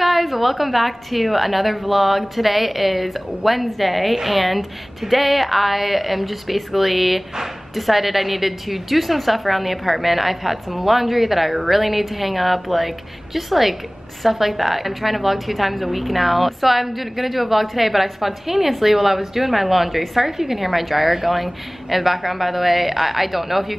guys, welcome back to another vlog. Today is Wednesday and today I am just basically decided I needed to do some stuff around the apartment. I've had some laundry that I really need to hang up, like just like stuff like that. I'm trying to vlog two times a week now. So I'm do gonna do a vlog today, but I spontaneously, while I was doing my laundry, sorry if you can hear my dryer going in the background by the way. I, I don't know if you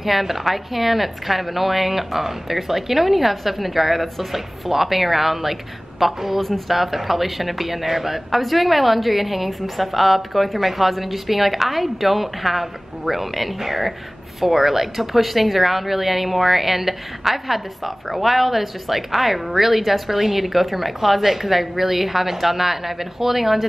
can, but I can. It's kind of annoying. Um, there's like, you know when you have stuff in the dryer that's just like flopping around like buckles and stuff that probably shouldn't be in there but I was doing my laundry and hanging some stuff up going through my closet and just being like I don't have room in here for like to push things around really anymore. And I've had this thought for a while that it's just like I really desperately need to go through my closet because I really haven't done that. And I've been holding on to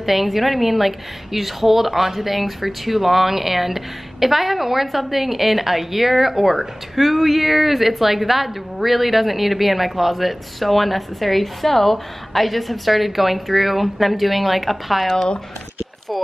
things you know what I mean? Like you just hold on to things for too long. And if I haven't worn something in a year or two years it's like that really doesn't need to be in my closet. So unnecessary. So I just have started going through and I'm doing like a pile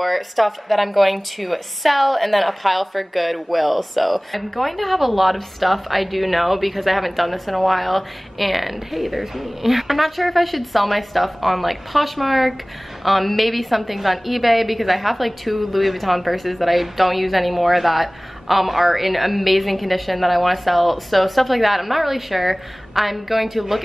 for stuff that I'm going to sell and then a pile for Goodwill. So I'm going to have a lot of stuff I do know because I haven't done this in a while and hey, there's me. I'm not sure if I should sell my stuff on like Poshmark, um, maybe some things on eBay because I have like two Louis Vuitton purses that I don't use anymore that um, are in amazing condition that I want to sell. So stuff like that, I'm not really sure. I'm going to look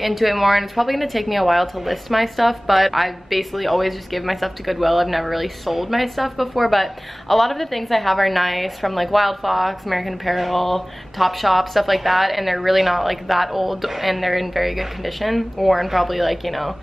into it more and it's probably going to take me a while to list my stuff, but I basically always just give my stuff to Goodwill. I've never really sold my stuff before, but a lot of the things I have are nice from like Wildfox, American Apparel, Topshop, stuff like that, and they're really not like that old and they're in very good condition, worn probably like, you know,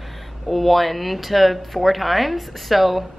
one to four times. So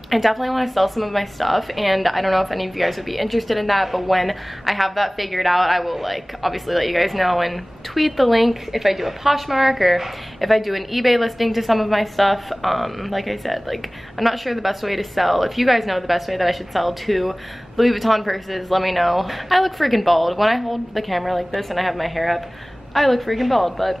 I definitely want to sell some of my stuff and I don't know if any of you guys would be interested in that but when I have that figured out I will like obviously let you guys know and tweet the link if I do a Poshmark or if I do an eBay listing to some of my stuff. Um, like I said like I'm not sure the best way to sell. If you guys know the best way that I should sell two Louis Vuitton purses let me know. I look freaking bald. When I hold the camera like this and I have my hair up I look freaking bald but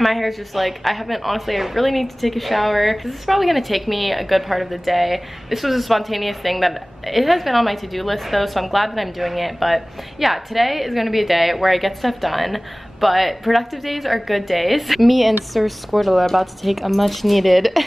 my hair is just like i haven't honestly i really need to take a shower this is probably going to take me a good part of the day this was a spontaneous thing that it has been on my to-do list though so i'm glad that i'm doing it but yeah today is going to be a day where i get stuff done but productive days are good days me and sir squirtle are about to take a much needed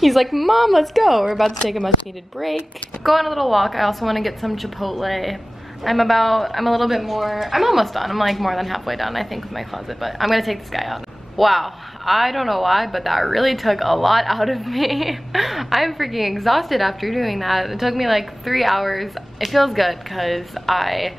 He's like, Mom, let's go. We're about to take a much needed break. Go on a little walk. I also want to get some Chipotle. I'm about, I'm a little bit more, I'm almost done. I'm like more than halfway done, I think, with my closet, but I'm gonna take this guy out. Wow, I don't know why, but that really took a lot out of me. I'm freaking exhausted after doing that. It took me like three hours. It feels good because I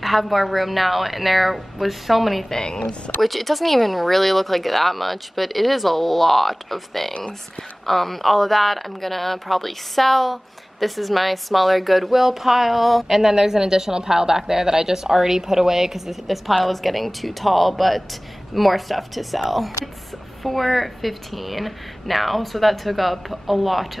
have more room now and there was so many things which it doesn't even really look like that much but it is a lot of things um, all of that I'm gonna probably sell this is my smaller Goodwill pile. And then there's an additional pile back there that I just already put away because this, this pile is getting too tall, but more stuff to sell. It's 4.15 now, so that took up a lot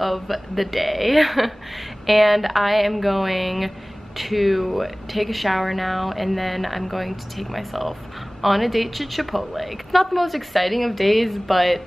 of the day. and I am going to take a shower now and then I'm going to take myself on a date to Chipotle. It's not the most exciting of days, but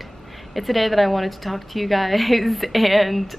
it's a day that I wanted to talk to you guys and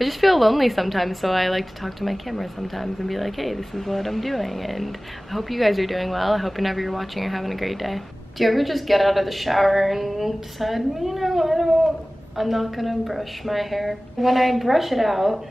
I just feel lonely sometimes so I like to talk to my camera sometimes and be like hey this is what I'm doing and I hope you guys are doing well. I hope whenever you're watching you're having a great day. Do you ever just get out of the shower and decide you know I don't I'm not gonna brush my hair? When I brush it out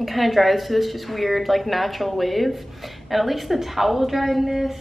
it kind of dries to this just weird like natural wave and at least the towel driedness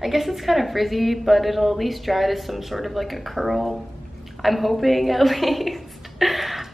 I guess it's kind of frizzy but it'll at least dry to some sort of like a curl I'm hoping at least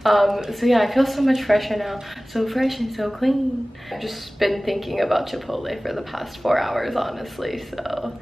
um, so yeah, I feel so much fresher now. So fresh and so clean. I've just been thinking about Chipotle for the past four hours, honestly, so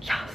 yes.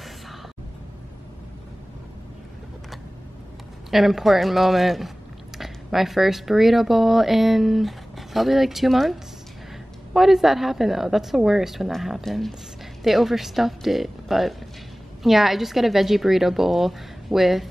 An important moment. My first burrito bowl in probably like two months. Why does that happen though? That's the worst when that happens. They overstuffed it, but yeah, I just get a veggie burrito bowl with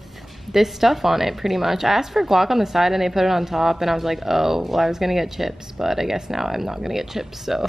this stuff on it pretty much. I asked for guac on the side and they put it on top and I was like, oh, well I was gonna get chips, but I guess now I'm not gonna get chips. So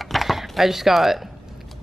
I just got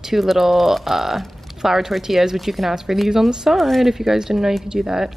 two little uh, flour tortillas, which you can ask for these on the side. If you guys didn't know you could do that.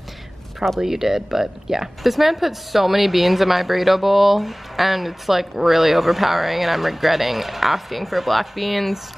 Probably you did, but yeah. This man put so many beans in my burrito bowl and it's like really overpowering and I'm regretting asking for black beans.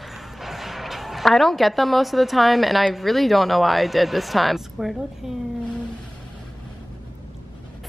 I don't get them most of the time and I really don't know why I did this time. Squirtle can.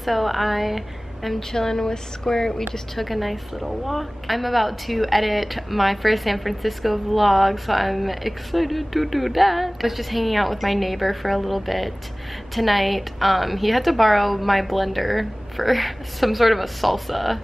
So I am chilling with Squirt. We just took a nice little walk. I'm about to edit my first San Francisco vlog, so I'm excited to do that. I was just hanging out with my neighbor for a little bit tonight. Um, he had to borrow my blender for some sort of a salsa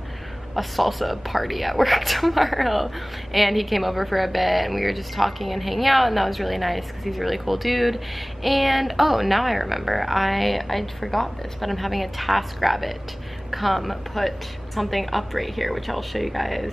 a salsa party at work tomorrow. And he came over for a bit and we were just talking and hanging out and that was really nice because he's a really cool dude. And oh now I remember I I forgot this but I'm having a task TaskRabbit come put something up right here which I'll show you guys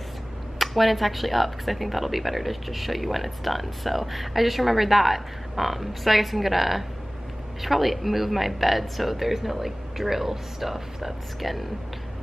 when it's actually up because I think that'll be better to just show you when it's done. So I just remembered that um, so I guess I'm gonna I should probably move my bed so there's no like drill stuff that's getting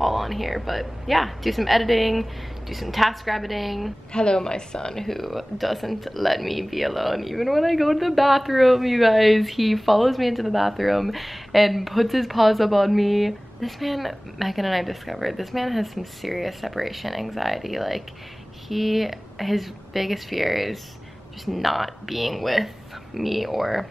all on here but yeah do some editing do some TaskRabbiting hello my son who doesn't let me be alone even when i go to the bathroom you guys. He follows me into the bathroom and puts his paws up on me. This man meghan and i discovered this man has some serious separation anxiety. Like he his biggest fear is just not being with me or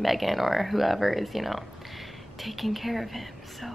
meghan or whoever is you know taking care of him. So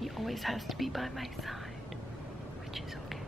he always has to be by my side, which is okay.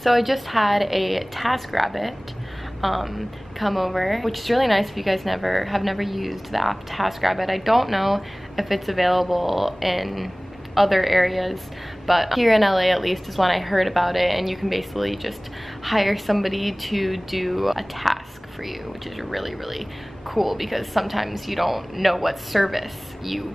So I just had a TaskRabbit um, come over, which is really nice if you guys never have never used the app TaskRabbit. I don't know if it's available in other areas but here in LA at least is when I heard about it and you can basically just hire somebody to do a task for you which is really really cool because sometimes you don't know what service you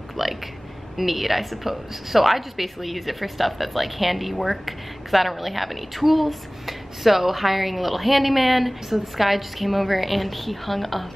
like need, I suppose. So I just basically use it for stuff that's like handiwork because I don't really have any tools. So hiring a little handyman. So this guy just came over and he hung up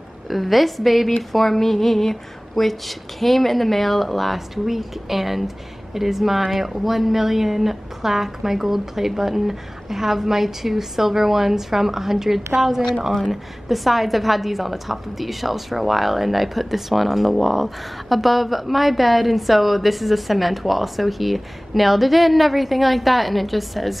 this baby for me, which came in the mail last week and it is my 1 million plaque, my gold play button. I have my two silver ones from 100,000 on the sides. I've had these on the top of these shelves for a while and I put this one on the wall above my bed. And so this is a cement wall. So he nailed it in and everything like that. And it just says,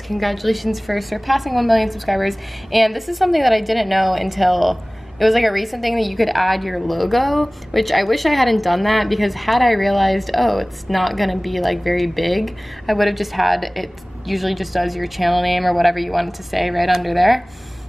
congratulations for surpassing 1 million subscribers. And this is something that I didn't know until it was like a recent thing that you could add your logo, which I wish I hadn't done that because had I realized, oh, it's not gonna be like very big, I would have just had, it usually just does your channel name or whatever you wanted to say right under there.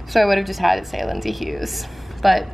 So I would have just had it say Lindsey Hughes. But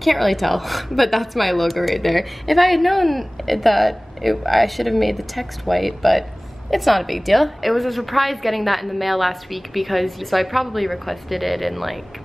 can't really tell, but that's my logo right there. If I had known that it, I should have made the text white, but it's not a big deal. It was a surprise getting that in the mail last week because, so I probably requested it in like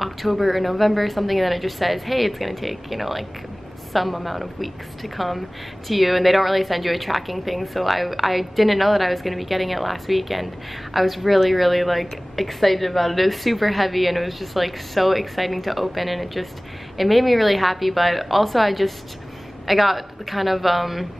October or November something and then it just says hey it's gonna take you know like some amount of weeks to come to you and they don't really send you a tracking thing so I, I didn't know that I was going to be getting it last week and I was really really like excited about it. It was super heavy and it was just like so exciting to open and it just it made me really happy but also I just I got kind of um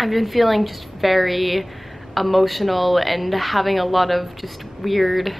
I've been feeling just very emotional and having a lot of just weird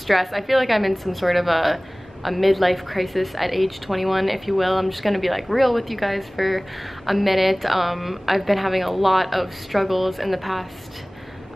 stress. I feel like I'm in some sort of a, a midlife crisis at age 21, if you will. I'm just gonna be like real with you guys for a minute. Um, I've been having a lot of struggles in the past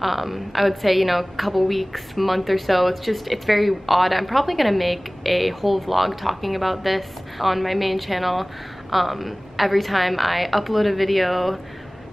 um, I would say, you know, a couple weeks, month or so. It's just, it's very odd. I'm probably gonna make a whole vlog talking about this on my main channel. Um, every time I upload a video,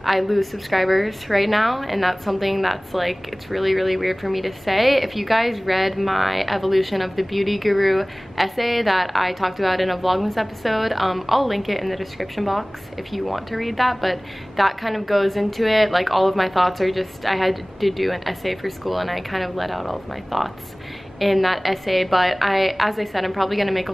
I lose subscribers right now and that's something that's like it's really really weird for me to say. If you guys read my evolution of the beauty guru essay that I talked about in a vlogmas episode um, I'll link it in the description box if you want to read that but that kind of goes into it. Like all of my thoughts are just I had to do an essay for school and I kind of let out all of my thoughts in that essay but I as I said I'm probably gonna make a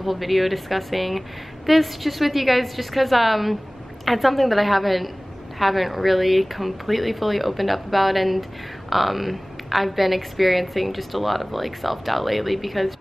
whole video discussing this just with you guys just because um it's something that I haven't haven't really completely fully opened up about and um, I've been experiencing just a lot of like self-doubt lately because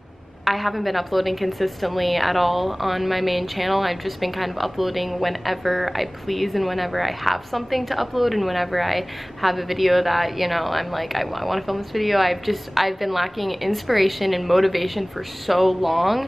I haven't been uploading consistently at all on my main channel. I've just been kind of uploading whenever I please and whenever I have something to upload and whenever I have a video that, you know, I'm like, I, I want to film this video. I've just, I've been lacking inspiration and motivation for so long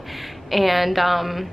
and um,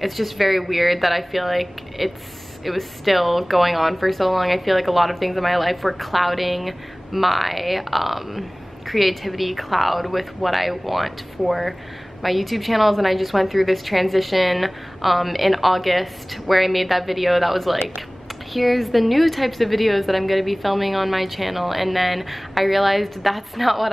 it's just very weird that I feel like it's it was still going on for so long. I feel like a lot of things in my life were clouding my um, creativity cloud with what I want for my YouTube channels and I just went through this transition um, in August where I made that video that was like here's the new types of videos that I'm to be filming on my channel and then I realized that's not what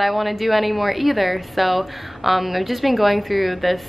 I want to do anymore either so um, I've just been going through this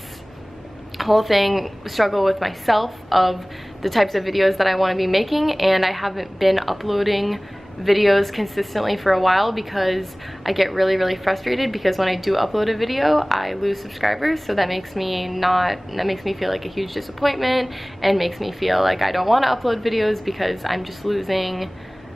whole thing struggle with myself of the types of videos that I want to be making and I haven't been uploading videos consistently for a while because I get really really frustrated because when I do upload a video I lose subscribers so that makes me not that makes me feel like a huge disappointment and makes me feel like I don't want to upload videos because I'm just losing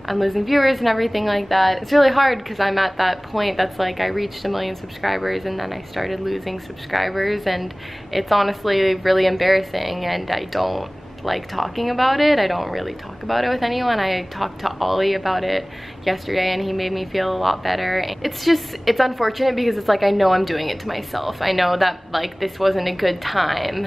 I'm losing viewers and everything like that. It's really hard because I'm at that point that's like I reached a million subscribers and then I started losing subscribers and it's honestly really embarrassing and I don't like talking about it. I don't really talk about it with anyone. I talked to Ollie about it yesterday and he made me feel a lot better. It's just, it's unfortunate because it's like I know I'm doing it to myself. I know that like this wasn't a good time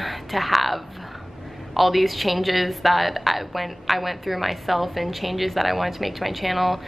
to have all these changes that I went I went through myself and changes that I wanted to make to my channel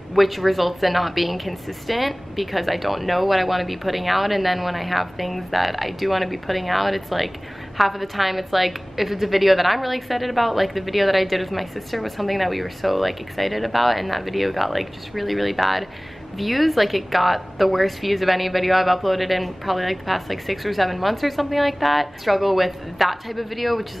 which results in not being consistent because I don't know what I want to be putting out and then when I have things that I do want to be putting out it's like half of the time it's like if it's a video that I'm really excited about like the video that I did with my sister was something that we were so like excited about and that video got like just really really bad views. Like it got the worst views of any video I've uploaded in probably like the past like six or seven months or something like that. Struggle with that type of video which is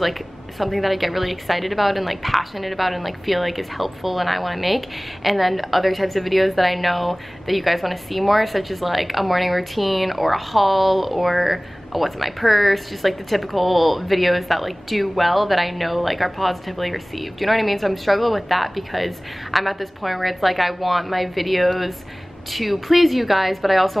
like something that I get really excited about and like passionate about and like feel like is helpful and I want to make. And then other types of videos that I know that you guys want to see more such as like a morning routine or a haul or what's in my purse, just like the typical videos that like do well that I know like are positively received. You know what I mean? So I'm struggling with that because I'm at this point where it's like I want my videos to please you guys but I also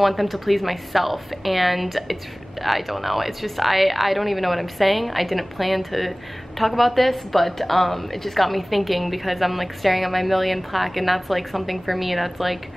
want them to please myself and it's I don't know it's just I I don't even know what I'm saying I didn't plan to talk about this but um it just got me thinking because I'm like staring at my million plaque and that's like something for me that's like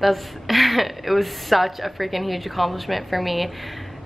that's it was such a freaking huge accomplishment for me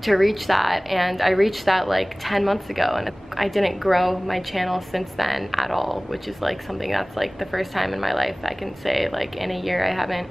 to reach that and I reached that like 10 months ago and I didn't grow my channel since then at all which is like something that's like the first time in my life I can say like in a year I haven't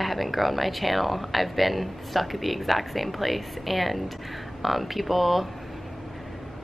I haven't grown my channel. I've been stuck at the exact same place and um, people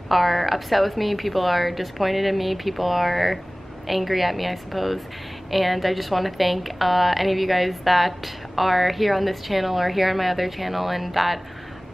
are upset with me people are disappointed in me people are angry at me I suppose. And I just want to thank uh, any of you guys that are here on this channel or here on my other channel and that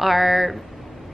are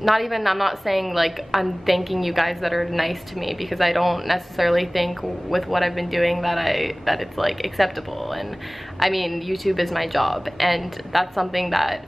not even i'm not saying like i'm thanking you guys that are nice to me because i don't necessarily think with what i've been doing that i that it's like acceptable. And i mean youtube is my job and that's something that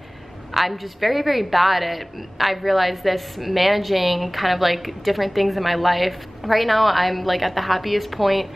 i'm just very very bad at. I've realized this managing kind of like different things in my life. Right now i'm like at the happiest point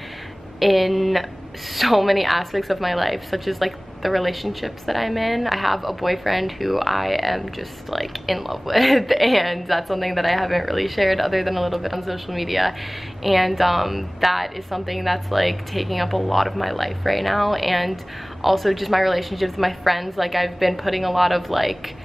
in so many aspects of my life such as like the relationships that I'm in. I have a boyfriend who I am just like in love with and that's something that I haven't really shared other than a little bit on social media and um, that is something that's like taking up a lot of my life right now and also just my relationships with my friends like I've been putting a lot of like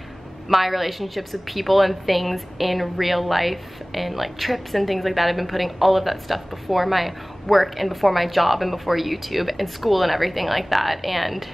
my relationships with people and things in real life and like trips and things like that. I've been putting all of that stuff before my work and before my job and before YouTube and school and everything like that. And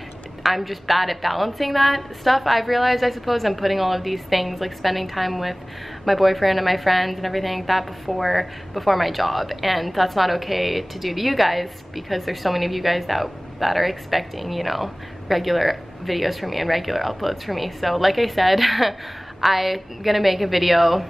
I'm just bad at balancing that stuff. I've realized, I suppose, I'm putting all of these things, like spending time with my boyfriend and my friends and everything like that before, before my job. And that's not okay to do to you guys because there's so many of you guys that, that are expecting, you know, regular videos from me and regular uploads from me. So like I said, I'm gonna make a video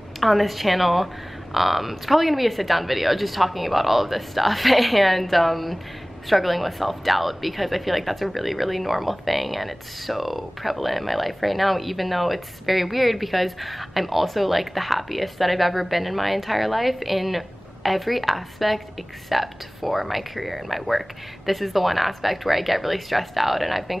on this channel um, it's probably gonna be a sit down video just talking about all of this stuff and um, struggling with self-doubt because I feel like that's a really, really normal thing and it's so prevalent in my life right now, even though it's very weird because I'm also like the happiest that I've ever been in my entire life in every aspect except for my career and my work. This is the one aspect where I get really stressed out and I've been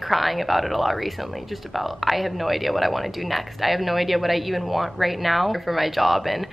crying about it a lot recently, just about I have no idea what I want to do next. I have no idea what I even want right now for my job and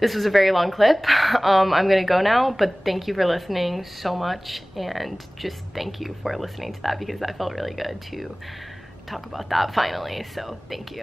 this was a very long clip. Um, I'm gonna go now, but thank you for listening so much and just thank you for listening to that because that felt really good to talk about that finally, so thank you.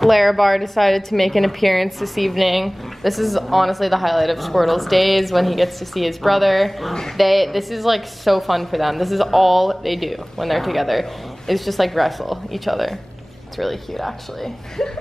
Larabar decided to make an appearance this evening. This is honestly the highlight of Squirtle's days when he gets to see his brother. They this is like so fun for them. This is all they do when they're together. It's just like wrestle each other. It's really cute actually.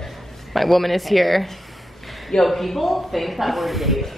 My woman is here. Yo, people think that we're dating.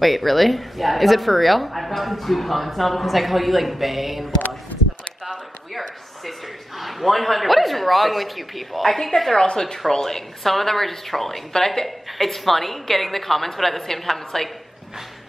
Wait, really? Yeah. Is it for real? I've gotten two comments now because I call you like in vlogs and stuff like that. Like we are sisters. 100 What is wrong with you people? I think that they're also trolling. Some of them are just trolling. But I think it's funny getting the comments, but at the same time it's like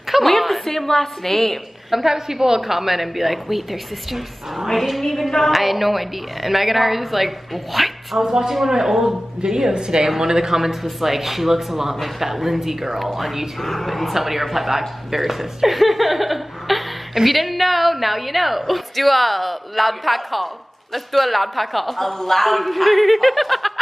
Come we on. have the same last name. Sometimes people will comment and be like, wait, they're sisters? I didn't even know. I had no idea. And Meghan and I are just like, what? I was watching one of my old videos today, and one of the comments was like, "She looks a lot like that Lindsey girl on YouTube," and somebody replied back, "They're sisters." if you didn't know, now you know. Let's do a loud pack call. Let's do a loud pack call. a loud pack.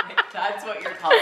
That's what you're talking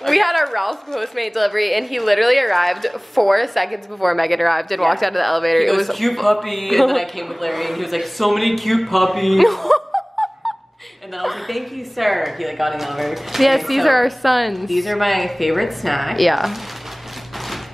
calling. We had our Ralph's Postmate delivery and he literally arrived four seconds before Meghan arrived and walked Yeah. out of the elevator. It It was was cute puppy, and then I came with Larry, and he was like, "So many cute puppies." and then I was like, "Thank you, sir." He like got in the elevator. Yes, Okay, these so are our sons. These are my favorite snacks. Yeah.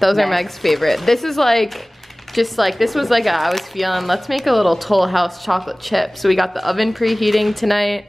Those are Meg's favorite. This is like, just like, this was like a, I was feeling, let's make a little Toll House chocolate chip. So we got the oven preheating tonight.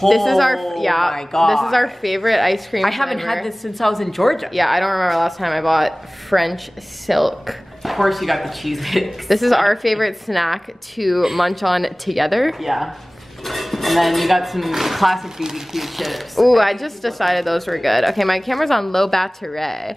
This is our, Oh yeah, my god. this is our favorite ice cream I haven't flavor. had this since I was in Georgia. Yeah, I don't remember last time I bought French silk. Of course, you got the cheese. This is our favorite snack to munch on together. Yeah. And then you got some classic BBQ chips. Ooh, I just decided those were good. Okay, my camera's on low battery.